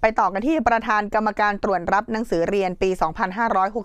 ไปต่อกันที่ประธานกรรมการตรวจรับหนังสือเรียนปี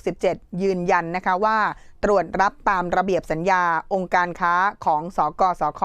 2567 ยืนยันนะคะว่า ตรวจรับตามระเบียบสัญญาองค์การค้าของสกสค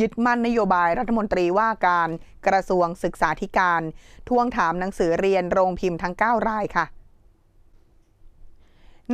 ยึดมั่นนโยบายรัฐมนตรีว่าการกระทรวงศึกษาธิการ ทวงถามหนังสือเรียนโรงพิมพ์ทั้ง 9 รายค่ะ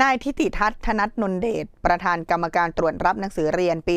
นายทิติทัศน์ธนัทนนเดช ประธานกรรมการตรวจรับหนังสือเรียนปี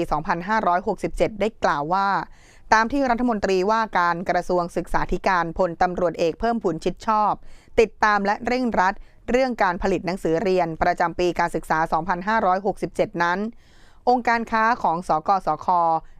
2567 ได้กล่าวว่า ตามที่รัฐมนตรีว่าการกระทรวงศึกษาธิการพลตำรวจเอกเพิ่มผุนชิดชอบ ติดตามและเร่งรัด เรื่องการผลิตหนังสือเรียนประจำปีการศึกษา 2567 นั้น องค์การค้าของสกสค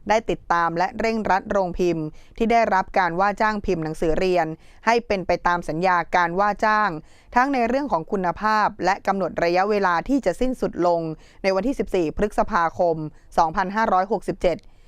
ได้ติดตามและเร่งรัดโรงพิมพ์ ที่ได้รับการว่าจ้างพิมพ์หนังสือเรียน ให้เป็นไปตามสัญญาการว่าจ้าง ทั้งในเรื่องของคุณภาพ และกำหนดระยะเวลาที่จะสิ้นสุดลง ในวันที่ 14 พฤษภาคม 2567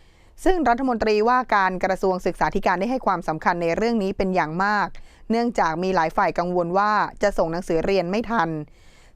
ซึ่งรัฐมนตรีว่าการกระทรวงศึกษาธิการได้ให้ความสำคัญในเรื่องนี้เป็นอย่างมาก เนื่องจากมีหลายฝ่ายกังวลว่าจะส่งหนังสือเรียนไม่ทัน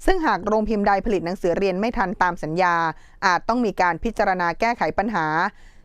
ซึ่งหากโรงพิมพ์ใดผลิตหนังสือเรียนไม่ทันตามสัญญา อาจต้องมีการพิจารณาแก้ไขปัญหา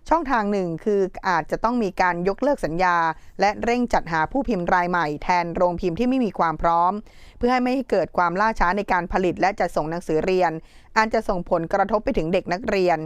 ช่องทางหนึ่งคืออาจจะต้องมีการยกเลิกสัญญา และเร่งจัดหาผู้พิมพ์รายใหม่แทนโรงพิมพ์ที่ไม่มีความพร้อม เพื่อให้ไม่ให้เกิดความล่าช้าในการผลิตและจัดส่งหนังสือเรียนอาจจะส่งผลกระทบไปถึงเด็กนักเรียน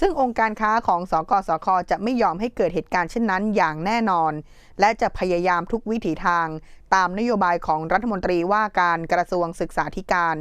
ซึ่งองค์การค้าของสกสคจะไม่ยอมให้เกิดเหตุการณ์เช่นนั้นอย่างแน่นอน และจะพยายามทุกวิถีทาง ตามนโยบายของรัฐมนตรีว่าการกระทรวงศึกษาธิการ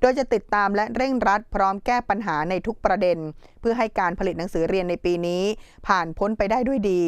โดยจะติดตามและเร่งรัดพร้อมแก้ปัญหาในทุกประเด็น เพื่อให้การผลิตหนังสือเรียนในปีนี้ ผ่านพ้นไปได้ด้วยดี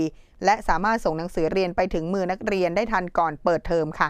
และสามารถส่งหนังสือเรียนไปถึงมือนักเรียนได้ทันก่อนเปิดเทอมค่ะ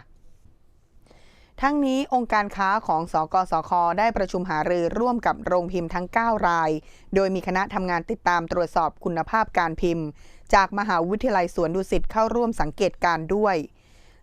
ทั้งนี้องค์การค้าของสกสค ได้ประชุมหารือร่วมกับโรงพิมพ์ทั้ง 9 ราย โดยมีคณะทำงานติดตามตรวจสอบคุณภาพการพิมพ์ จากมหาวิทยาลัยสวนดุสิตเข้าร่วมสังเกตการด้วย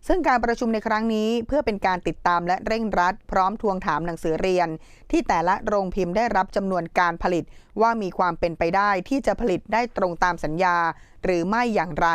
ซึ่งการประชุมในครั้งนี้เพื่อเป็นการติดตามและเร่งรัด พร้อมทวงถามหนังสือเรียน ที่แต่ละโรงพิมพ์ได้รับจำนวนการผลิต ว่ามีความเป็นไปได้ที่จะผลิตได้ตรงตามสัญญา หรือไม่อย่างไร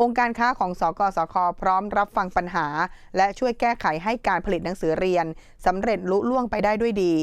องค์การค้าของสกสคพร้อมรับฟังปัญหา และช่วยแก้ไขให้การผลิตหนังสือเรียนสำเร็จลุล่วงไปได้ด้วยดี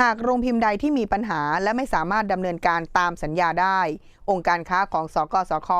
หากโรงพิมพ์ใดที่มีปัญหาและไม่สามารถดำเนินการตามสัญญาได้ องค์การค้าของสกสค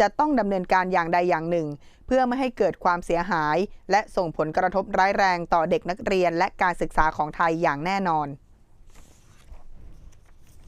จะต้องดำเนินการอย่างใดอย่างหนึ่ง เพื่อไม่ให้เกิดความเสียหาย และส่งผลกระทบร้ายแรงต่อเด็กนักเรียนและการศึกษาของไทยอย่างแน่นอน